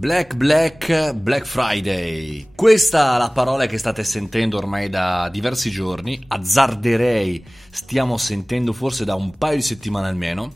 Black Black Black Friday. Questa è la parola che state sentendo ormai da diversi giorni. Azzarderei, stiamo sentendo forse da un paio di settimane almeno,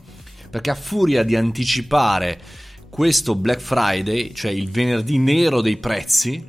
perché a furia di anticipare questo Black Friday, cioè il venerdì nero dei prezzi,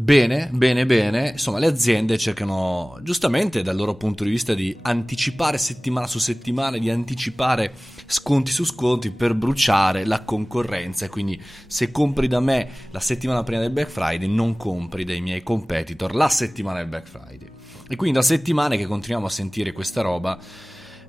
Bene, bene, bene. Insomma, le aziende cercano giustamente dal loro punto di vista di anticipare settimana su settimana, di anticipare sconti su sconti per bruciare la concorrenza. E quindi se compri da me la settimana prima del Black Friday, non compri dai miei competitor la settimana del Black Friday. E quindi da settimane che continuiamo a sentire questa roba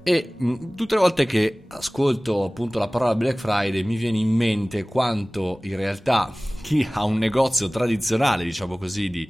e mh, tutte le volte che ascolto appunto la parola Black Friday mi viene in mente quanto in realtà chi ha un negozio tradizionale, diciamo così, di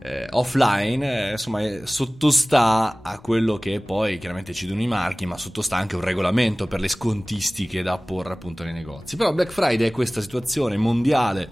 eh, offline, eh, insomma, sottostà a quello che poi chiaramente ci danno i marchi, ma sottostà anche un regolamento per le scontistiche da apporre appunto nei negozi. Però Black Friday è questa situazione mondiale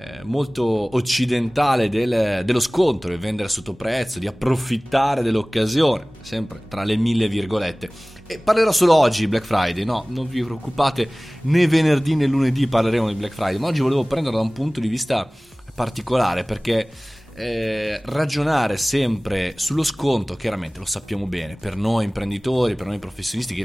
eh, molto occidentale del, dello scontro, di vendere sotto prezzo, di approfittare dell'occasione, sempre tra le mille virgolette. E parlerò solo oggi di Black Friday, no, non vi preoccupate, né venerdì né lunedì parleremo di Black Friday, ma oggi volevo prenderlo da un punto di vista particolare perché eh, ragionare sempre sullo sconto, chiaramente lo sappiamo bene, per noi imprenditori, per noi professionisti che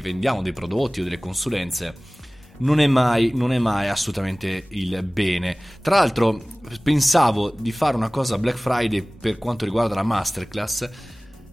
vendiamo dei prodotti o delle consulenze, non è mai, non è mai assolutamente il bene. Tra l'altro, pensavo di fare una cosa Black Friday per quanto riguarda la masterclass.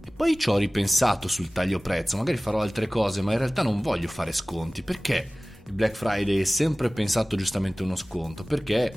E poi ci ho ripensato sul taglio prezzo, magari farò altre cose, ma in realtà non voglio fare sconti. Perché il Black Friday è sempre pensato giustamente uno sconto? Perché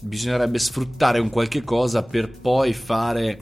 bisognerebbe sfruttare un qualche cosa per poi fare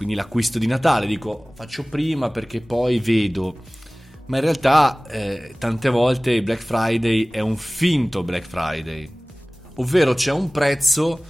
quindi l'acquisto di Natale. Dico, faccio prima perché poi vedo ma in realtà eh, tante volte il Black Friday è un finto Black Friday, ovvero c'è un prezzo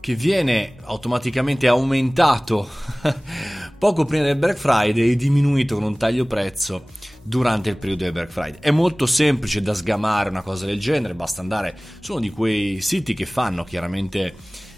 che viene automaticamente aumentato poco prima del Black Friday e diminuito con un taglio prezzo durante il periodo del Black Friday. È molto semplice da sgamare una cosa del genere, basta andare su uno di quei siti che fanno chiaramente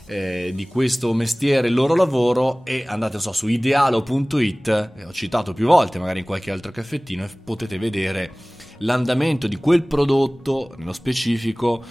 eh, di questo mestiere, il loro lavoro e andate so, su idealo.it, eh, ho citato più volte magari in qualche altro caffettino e potete vedere l'andamento di quel prodotto nello specifico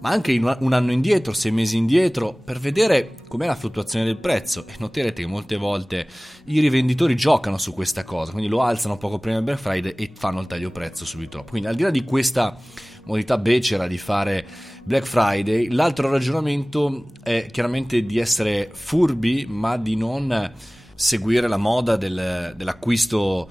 ma anche un anno indietro, sei mesi indietro, per vedere com'è la fluttuazione del prezzo. E noterete che molte volte i rivenditori giocano su questa cosa, quindi lo alzano poco prima del Black Friday e fanno il taglio prezzo subito dopo. Quindi al di là di questa modalità becera di fare Black Friday. L'altro ragionamento è chiaramente di essere furbi, ma di non seguire la moda del, dell'acquisto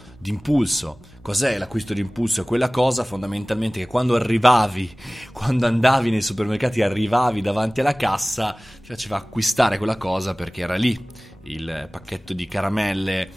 d'impulso. Cos'è l'acquisto d'impulso? È quella cosa fondamentalmente che quando arrivavi, quando andavi nei supermercati, arrivavi davanti alla cassa, ti faceva acquistare quella cosa perché era lì il pacchetto di caramelle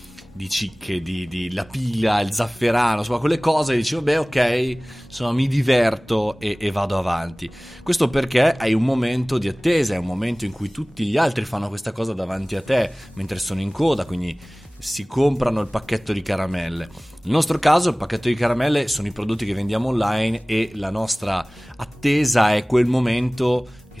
di cicche, di, di, la pila, il zafferano, insomma quelle cose, dici vabbè ok, insomma mi diverto e, e, vado avanti. Questo perché hai un momento di attesa, è un momento in cui tutti gli altri fanno questa cosa davanti a te mentre sono in coda, quindi si comprano il pacchetto di caramelle. Nel nostro caso il pacchetto di caramelle sono i prodotti che vendiamo online e la nostra attesa è quel momento che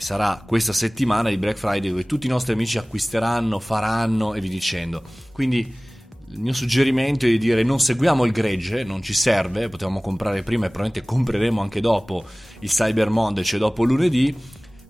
sarà questa settimana di Black Friday dove tutti i nostri amici acquisteranno, faranno e vi dicendo. Quindi il mio suggerimento è di dire non seguiamo il gregge, non ci serve, potevamo comprare prima e probabilmente compreremo anche dopo il Cyber Monday, cioè dopo lunedì,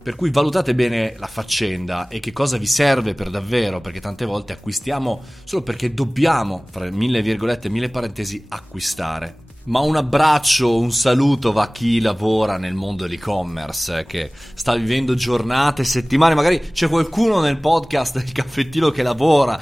per cui valutate bene la faccenda e che cosa vi serve per davvero, perché tante volte acquistiamo solo perché dobbiamo, fra mille virgolette e mille parentesi, acquistare. Ma un abbraccio, un saluto va a chi lavora nel mondo dell'e-commerce, eh, che sta vivendo giornate, settimane, magari c'è qualcuno nel podcast del caffettino che lavora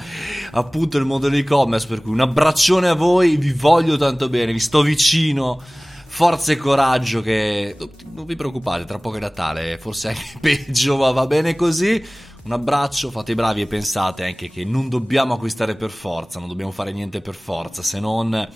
appunto nel mondo dell'e-commerce, per cui un abbraccione a voi, vi voglio tanto bene, vi sto vicino, forza e coraggio che non vi preoccupate, tra poco è Natale, forse anche peggio, ma va bene così. Un abbraccio, fate i bravi e pensate anche che non dobbiamo acquistare per forza, non dobbiamo fare niente per forza, se non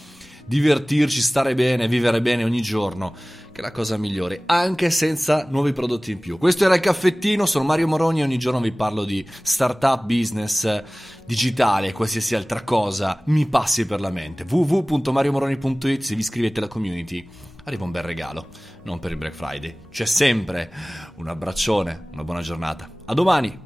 divertirci, stare bene, vivere bene ogni giorno, che è la cosa migliore, anche senza nuovi prodotti in più. Questo era il caffettino, sono Mario Moroni e ogni giorno vi parlo di startup, business, digitale qualsiasi altra cosa mi passi per la mente. www.mariomoroni.it se vi iscrivete alla community arriva un bel regalo, non per il Black Friday. C'è sempre un abbraccione, una buona giornata. A domani!